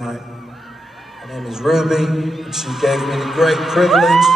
Her name is Ruby, and she gave me the great privilege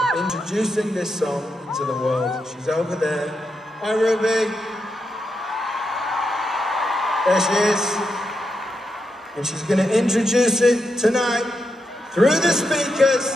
of introducing this song into the world. She's over there. Hi, Ruby. There she is. And she's going to introduce it tonight through the speakers.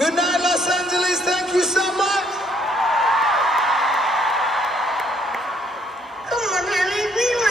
Good night, Los Angeles. Thank you so much. Come on, honey, we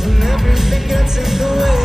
when everything gets in the way.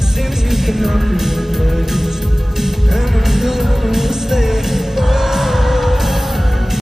Seems you cannot be